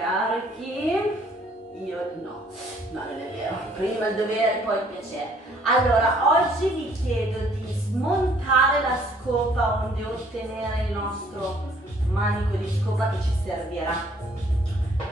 carichi. Io no, no non è vero, prima il dovere, poi il piacere. Allora, oggi vi chiedo di smontare la scopa onde ottenere il nostro manico di scopa che ci servirà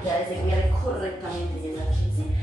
per eseguire correttamente gli esercizi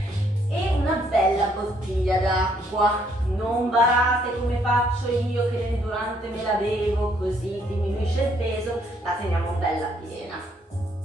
e una bella bottiglia d'acqua non barate come faccio io che durante me la bevo così diminuisce il peso la teniamo bella piena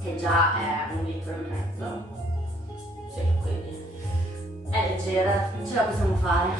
che già è un litro e mezzo sì, quindi è leggera, ce la possiamo fare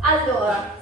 allora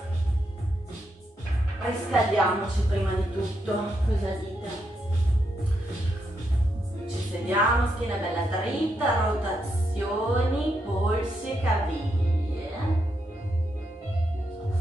riscaldiamoci prima di tutto cosa dite? ci sediamo, schiena bella dritta, rotazioni, polsi, caviglie.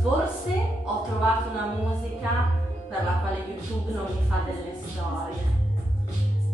Forse ho trovato una musica per la quale YouTube non mi fa delle storie.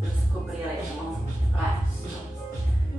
Lo scopriremo presto.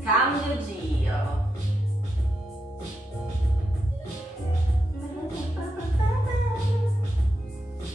Cambio giro.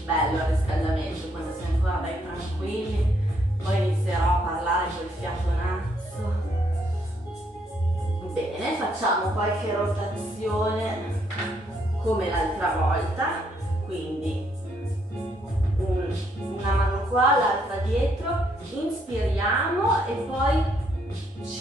Bello il riscaldamento quando sei ancora bei tranquilli poi inizierò a parlare col fiato naso. Bene, facciamo qualche rotazione come l'altra volta, quindi un, una mano qua,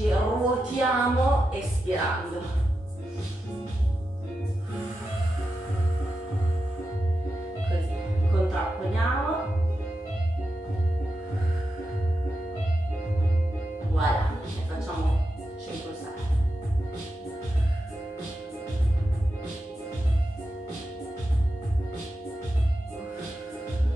ci ruotiamo espirando.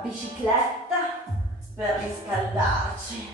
Bicicletta per riscaldarci.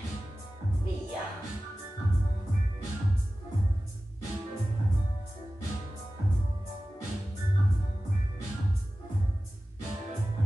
Via.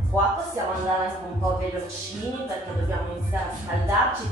Qua possiamo andare anche un po' velocini perché dobbiamo iniziare a scaldarci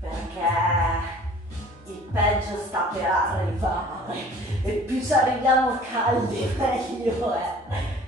perché il peggio sta per arrivare e più ci arriviamo caldi meglio è.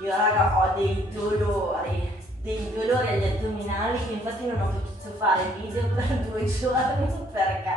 Io raga ho dei dolori dei dolori agli addominali che infatti non ho potuto fare video per due giorni perché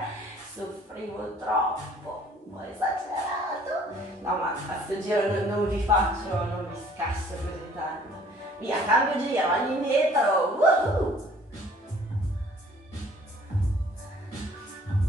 soffrivo troppo, ho esagerato. No ma questo giro non, non, vi faccio, non vi scasso così tanto. Via, cambio giro, all'indietro, woohoo!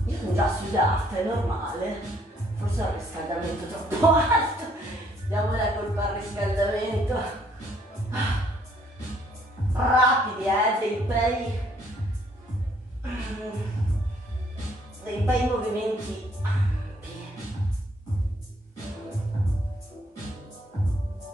Io sono già sudata, è normale. Forse ho il riscaldamento troppo alto. Diamo la colpa al riscaldamento. Rapidi, eh, dei bei, dei bei movimenti ampi.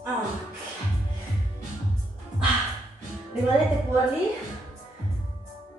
Ok. Ah, rimanete lì.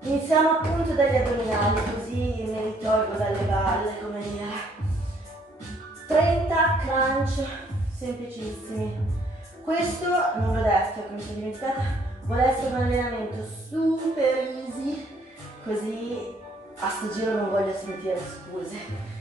Iniziamo appunto dagli addominali, così me li tolgo dalle balle, come dire. 30 crunch semplicissimi. Questo non l'ho detto, come sono dimenticata vuole essere un allenamento super easy, così a sto giro non voglio sentire scuse,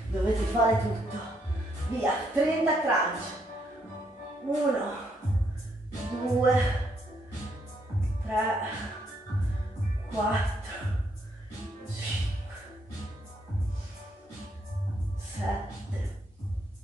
dovete fare tutto. Via, 30 crunch. 1, 2, 3, 4, 5, 7,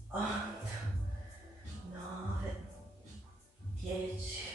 8, 10,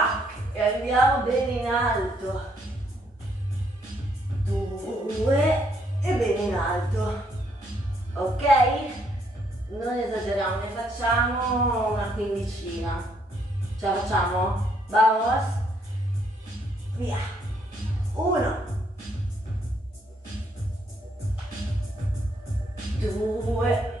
Due.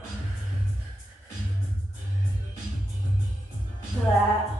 Tre. Quattro.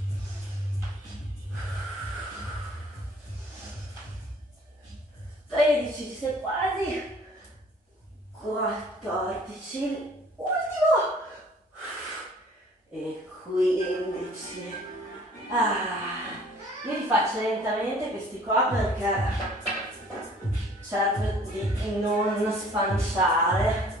Spanciare.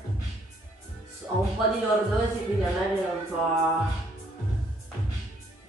Ho un po' di lordosi, quindi a me viene un po'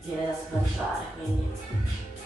viene da spanciare, quindi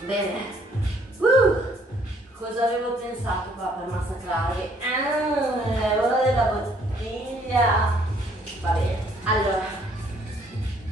bene. Uh, cosa avevo pensato qua per massacrarvi? Ah, ora della bottiglia. Va bene, allora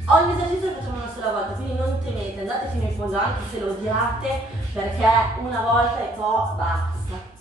Ogni esercizio lo facciamo una sola volta, quindi non temete, andate fino in fondo anche se lo odiate, perché una volta e poi basta.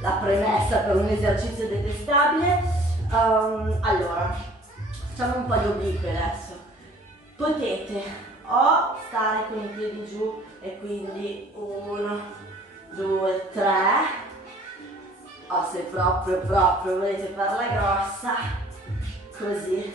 La premessa per un esercizio detestabile. Um, allora, facciamo un po' di obliqui adesso. Potete o stare con i piedi giù e quindi uno, due, tre, o se proprio proprio volete farla grossa, così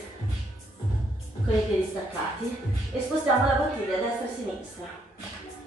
con i piedi staccati e spostiamo la bottiglia a destra e a sinistra.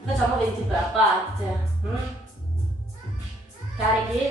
Facciamo 20 per parte. Mm? Carichi.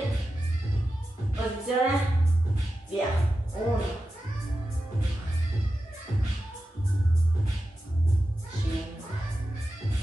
Posizione. Via. 1. 5.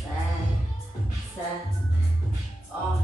6. 7. 8.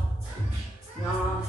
9.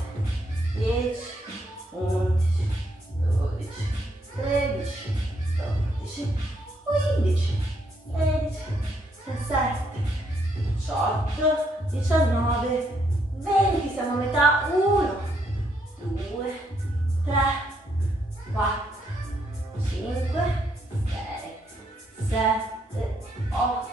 10.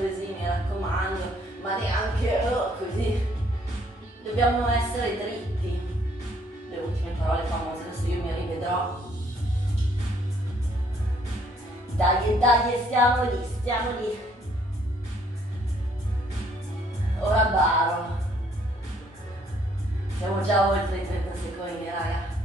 Così, mi raccomando, ma neanche oh, così. Dobbiamo essere dritti. Le ultime parole famose, adesso io mi rivedrò. Dai, dai, stiamo lì, stiamo lì. Ora baro. Siamo già oltre i 30 secondi, raga.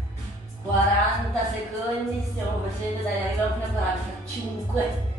40 secondi stiamo facendo, dai, arriviamo fino a 45.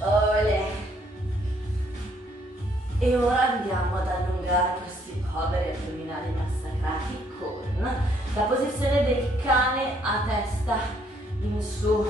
Olè. E ora andiamo ad allungare questi poveri addominali massacrati con la posizione del cane a testa in su.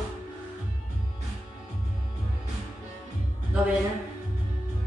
Va bene?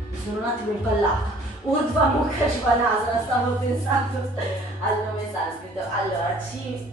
Mi sono un attimo impallata. Urdhva Mukha Svanasana, stavo pensando al nome sanscrito. Allora, ci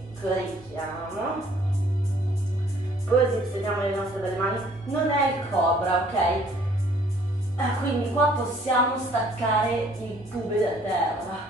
corichiamo posizioniamo le nostre belle mani, non è il cobra, ok? Eh, quindi qua possiamo staccare il pube da terra.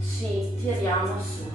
Ci tiriamo su.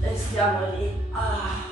E stiamo lì. Ah.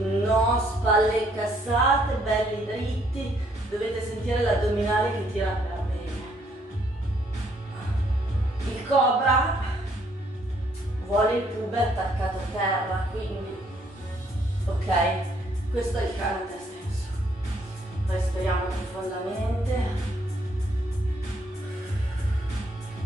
No spalle incassate, belli dritti. Dovete sentire l'addominale che tira per bene. Il cobra vuole il pube attaccato a terra, quindi ok, questo è il cane senso. Respiriamo profondamente.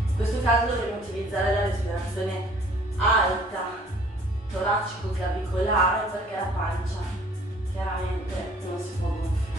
In questo caso dovremo utilizzare la respirazione alta, toracico-clavicolare, perché la pancia chiaramente non si può gonfiare.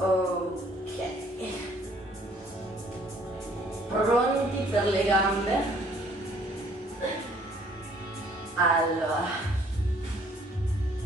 Ok. Pronti per le gambe? Allora.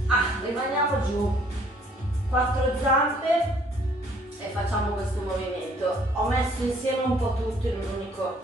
Ah, rimaniamo giù. Quattro zampe e facciamo questo movimento. Ho messo insieme un po' tutto in un unico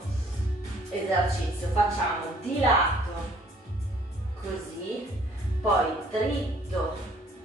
esercizio. Facciamo di lato, così, poi dritto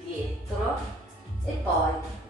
dietro e poi.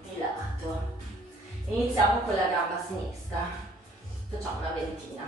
Iniziamo con la gamba sinistra. Facciamo una ventina.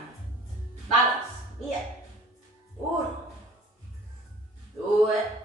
Balance, via. Uno, due,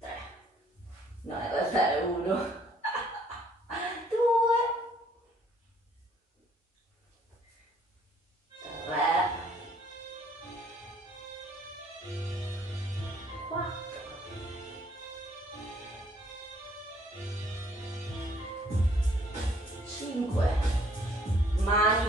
tre. No, in realtà è uno.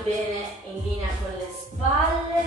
Bene in linea con le spalle,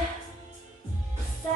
6,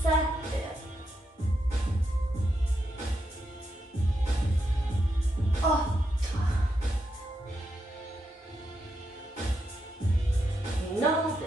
7, 8, 9,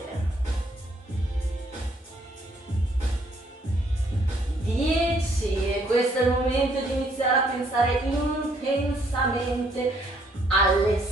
10 e questo è il momento di iniziare a pensare in intensamente all'estate.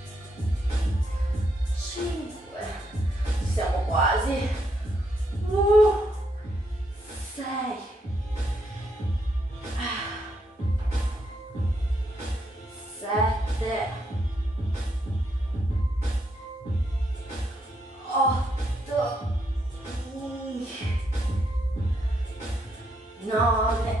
Nove,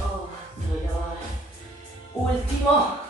oh, dolore, ultimo,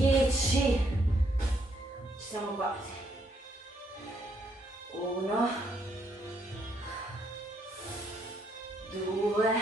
10 ci siamo quasi 1 2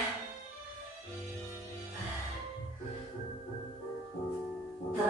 3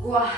4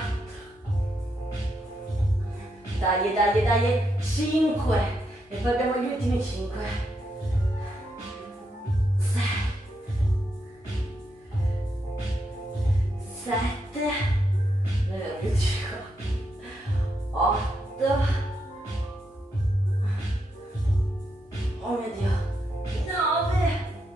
dai dai dai 5 e poi abbiamo gli ultimi 5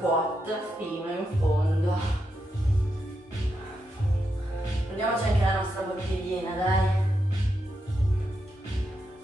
squat fino in fondo, prendiamoci anche la nostra bottiglina dai,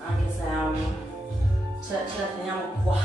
anche se è un, ce, ce la teniamo qua,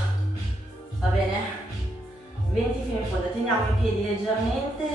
va bene? 20 fino in fondo, teniamo i piedi leggermente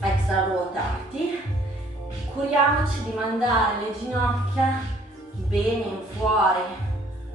extra ruotati, curiamoci di mandare le ginocchia bene in fuori,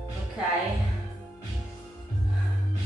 ok?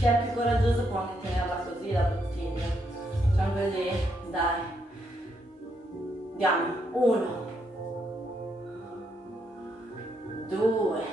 È più coraggioso può anche tenerla così la bottiglia, facciamo così, dai, andiamo, uno, due,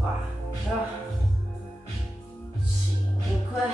quattro, cinque,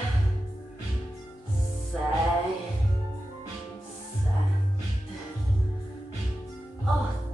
sei, sette, otto.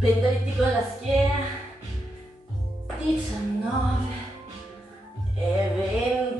Pendoliti con la schiena, 19 e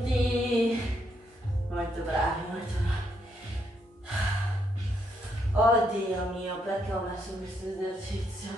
20. Molto bravi, molto bravi. Oddio mio, perché ho messo questo esercizio?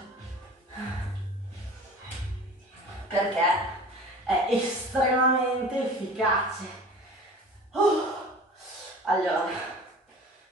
Perché è estremamente efficace. Oh. Allora,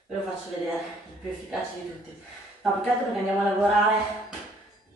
ve lo faccio vedere, il più efficace di tutti. No, più che altro perché andiamo a lavorare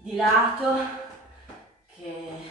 di lato, che,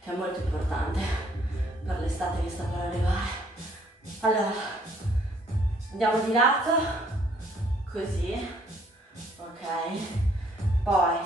che è molto importante per l'estate che sta per arrivare. Allora, andiamo di lato, così, ok? Poi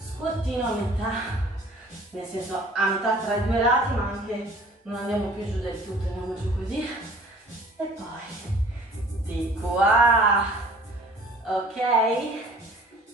squattino a metà, nel senso a metà tra i due lati, ma anche non andiamo più giù del tutto, andiamo giù così. E poi di qua, ok?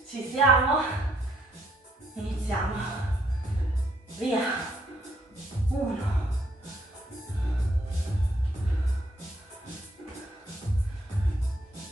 Ci siamo? Iniziamo. Via. Uno.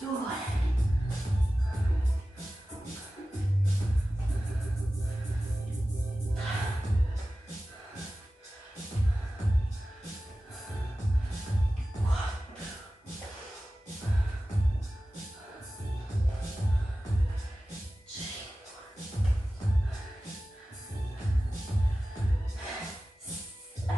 Due.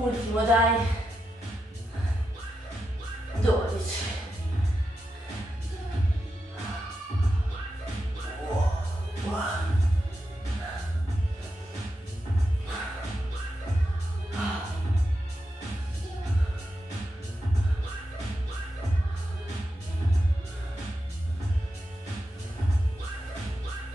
ultimo dai 12 wow, wow.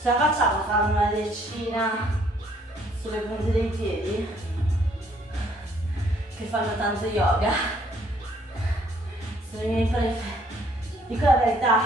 ce la facciamo a fare una decina sulle punte dei piedi che fanno tanto yoga. Sono i miei preferiti dico la verità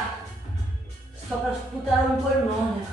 sto per sputare un polmone.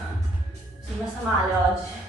Sono messa male oggi.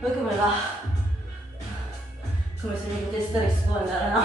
Poi come va? come se mi poteste rispondere no?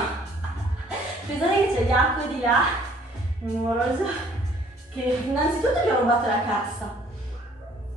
pensate che c'è Iaco di là il che innanzitutto gli ho rubato la cassa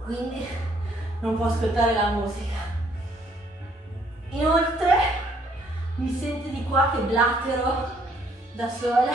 quindi non può ascoltare la musica. Inoltre mi sente di qua che blatero da sola.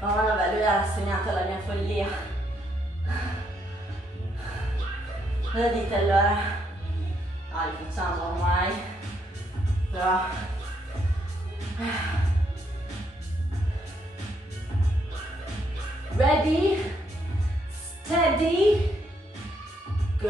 Ma oh, vabbè, lui ha rassegnato la mia follia. Lo dite allora? No, li facciamo ormai. Però... Eh. Ready? Steady? go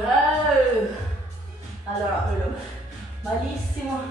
allora quello malissimo.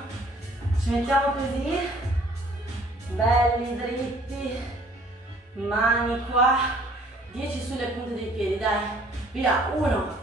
Ci mettiamo così. Belli dritti. Mani qua. 10 sulle punte dei piedi dai. Via 1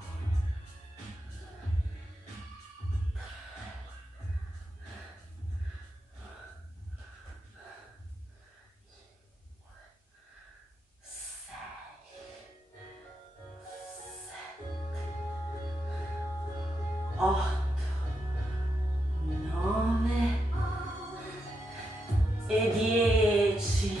e 10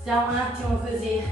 stiamo un attimo così.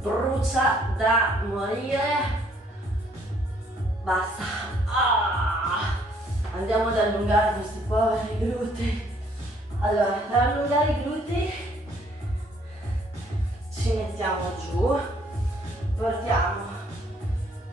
Brucia da morire. Basta. Ah! andiamo ad allungare questi poveri glutei. Allora per allungare i glutei ci mettiamo giù. Portiamo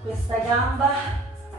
questa gamba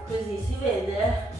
così si vede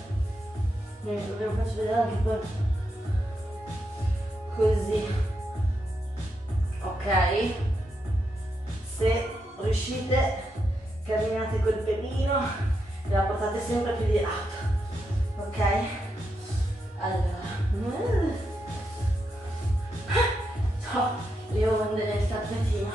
ve lo faccio vedere anche poi così ok. Se riuscite camminate col pelino e la portate sempre più di lato. Ok? Allora. So, devo prendere il tappetino.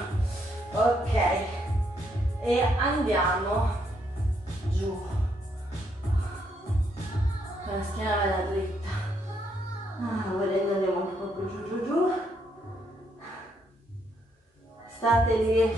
Ok. E andiamo giù con la schiena bella dritta. Ah, volendo andiamo anche proprio giù giù giù. State lì.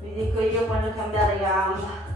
Vi dico io quando cambiare gamba.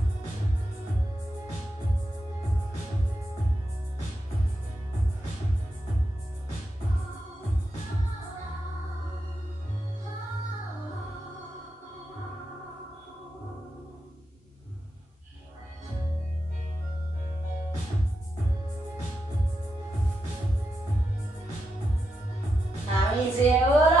amici è ora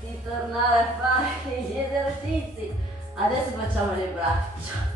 di tornare a fare gli esercizi. Adesso facciamo le braccia.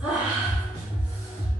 Ah.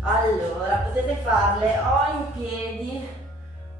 Allora potete farle o in piedi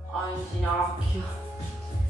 o in ginocchio.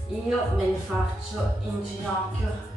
Io me le faccio in ginocchio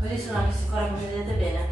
così sono anche sicura che mi vedete bene.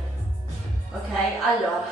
Ok allora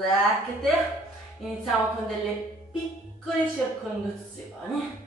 zacchete iniziamo con delle piccole circonduzioni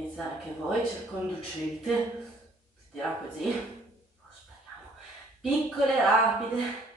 iniziare anche voi, circonducete, si così, speriamo, piccole, rapide,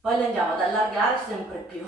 poi le andiamo ad allargare sempre più,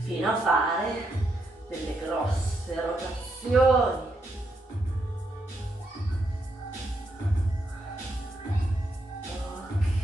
fino a fare delle grosse rotazioni.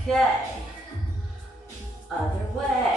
Ok, other way.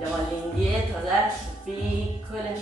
Andiamo all'indietro adesso piccole.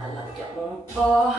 Allarghiamo un po'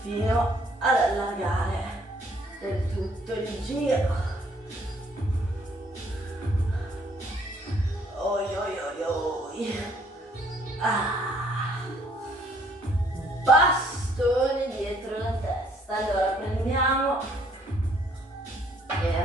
fino ad allargare del tutto il giro. Oi oi oi oi. Ah. bastone dietro la testa. Allora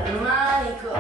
il manico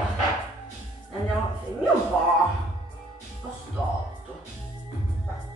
andiamo fermi un po' stop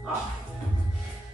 ah.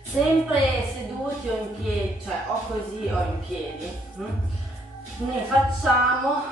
sempre seduti o in piedi cioè o così o in piedi mm? ne facciamo.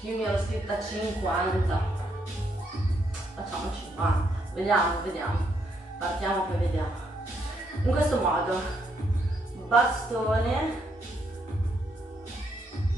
Io mi ero scritta 50 facciamo 50 vediamo vediamo. Partiamo poi vediamo. In questo modo. Bastone.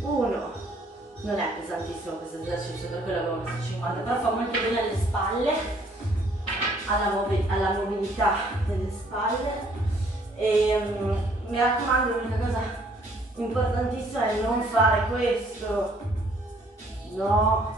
1 non è pesantissimo questo esercizio per quello avevo messo 50 però fa molto bene alle spalle alla, mobi alla mobilità delle spalle. E um, mi raccomando l'unica cosa importantissima è non fare questo. No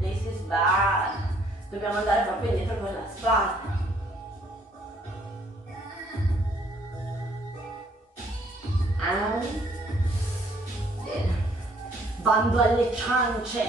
this is bad. Dobbiamo andare proprio indietro con la spalla. Ah. Bando alle ciance.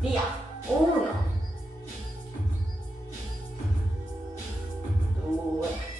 Via uno. Due.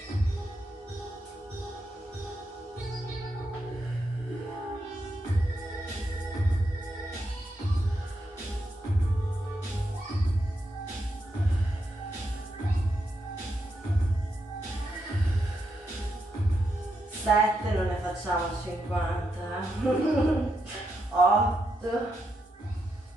Sette non ne facciamo 50 8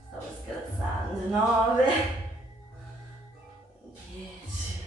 stavo scherzando 9 10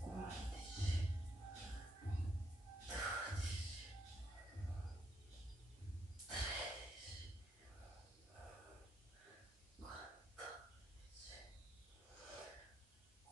11 12 14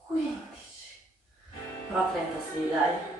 15 però 30 sì dai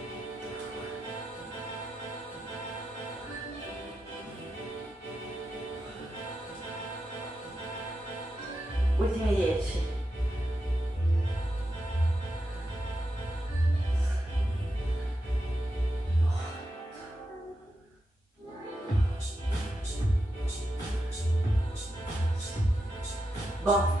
吧。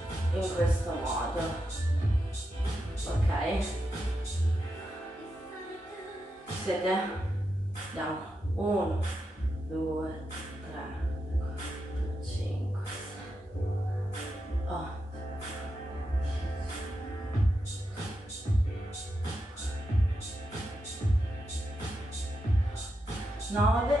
9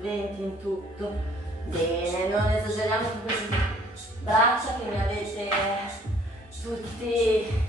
20 in tutto. Bene, non esageriamo con queste braccia che mi avete tutti...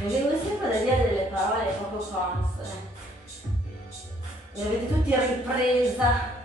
Mi vengo sempre da dire delle parole poco consone. Mi avete tutti ripresa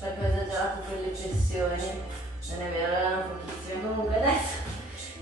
perché ho esagerato con le flessioni. Non è vero, erano pochissime. Comunque adesso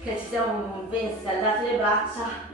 che ci siamo ben scaldati le braccia,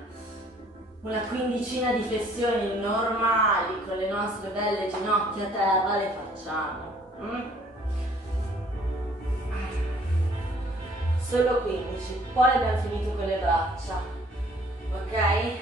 una quindicina di flessioni normali con le nostre belle ginocchia a terra le facciamo. Mm? Solo 15, poi abbiamo finito con le braccia, ok?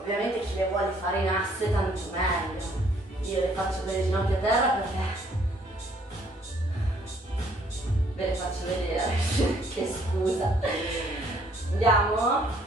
Ovviamente chi le vuole fare in asse tanto meglio. Io le faccio con le ginocchia a terra perché ve le faccio vedere, che scusa. Andiamo?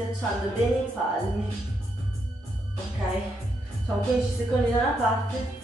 Schiacciando bene i palmi. Ok? Sono 15 secondi da una parte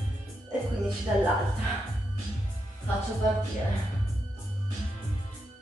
e 15 dall'altra. Faccio partire.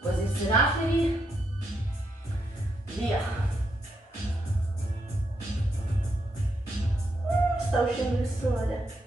Posizionatevi. Via. Sta uscendo il sole.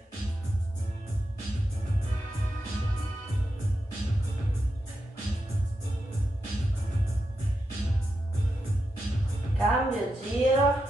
Cambio giro.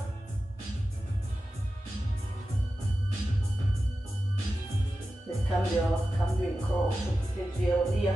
cambio, cambio incrocio che giro via.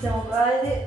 Siamo quasi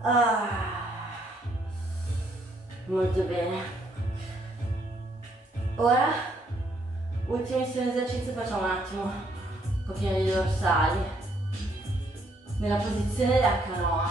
ah, molto bene ora ultimissimo esercizio facciamo un attimo un pochino di dorsali nella posizione da canoa.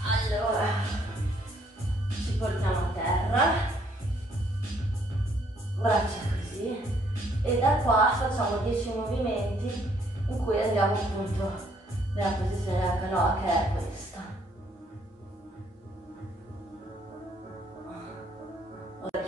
Allora, ci portiamo a terra, braccia così, e da qua facciamo 10 movimenti in cui andiamo appunto nella posizione da canoa che è questa.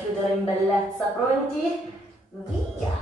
Chiudere in bellezza, pronti? Via!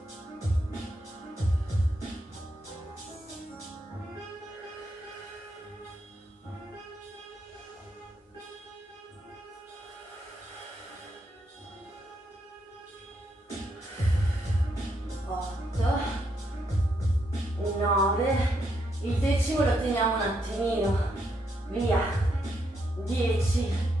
created sin.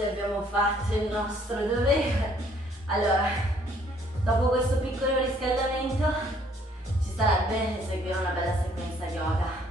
Oggi abbiamo fatto il nostro dovere. Allora, dopo questo piccolo riscaldamento ci sarebbe seguire una bella sequenza yoga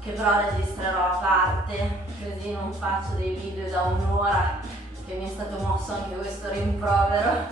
che però registrerò a parte così non faccio dei video da un'ora che mi è stato mosso anche questo rimprovero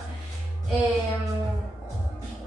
e um,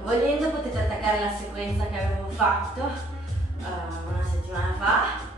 volendo potete attaccare la sequenza che avevo fatto uh, una settimana fa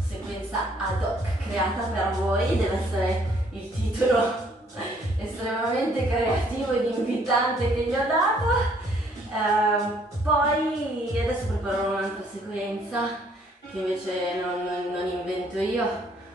sequenza ad hoc creata per voi, deve essere il titolo estremamente creativo ed invitante che gli ho dato. Eh, poi adesso preparerò un'altra sequenza che invece non, non, non, invento io.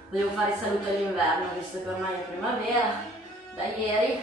Volevo fare saluto all'inverno, visto che ormai è primavera, da ieri,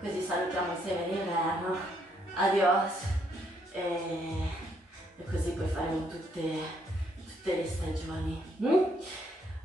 così salutiamo insieme l'inverno. Adios. E, e così poi faremo tutte tutte le stagioni. Mm?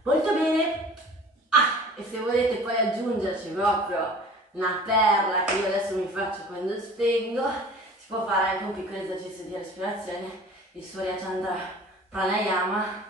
Molto bene. Ah, e se volete poi aggiungerci proprio una perla che io adesso mi faccio quando spengo, si può fare anche un piccolo esercizio di respirazione, il Surya Chandra Pranayama,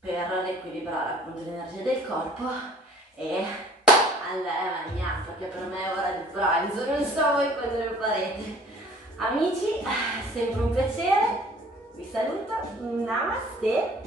per riequilibrare appunto l'energia del corpo e andare a mangiare, perché per me è ora di pranzo, non so voi quando lo farete. Amici, sempre un piacere, vi saluto, namaste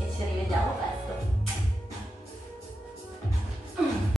e ci rivediamo presto.